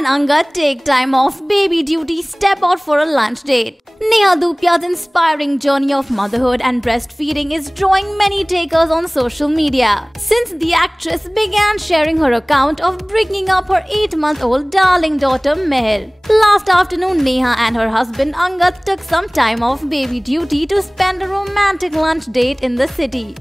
and Angad take time off baby duty, step out for a lunch date. Neha Dhupia's inspiring journey of motherhood and breastfeeding is drawing many takers on social media. Since the actress began sharing her account of bringing up her 8-month-old darling daughter Mehr. Last afternoon, Neha and her husband Angad took some time off baby duty to spend a romantic lunch date in the city.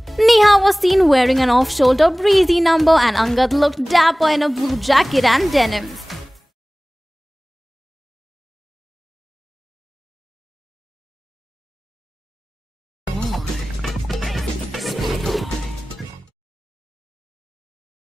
Neha was seen wearing an off-shoulder breezy number and Angad looked dapper in a blue jacket and denims.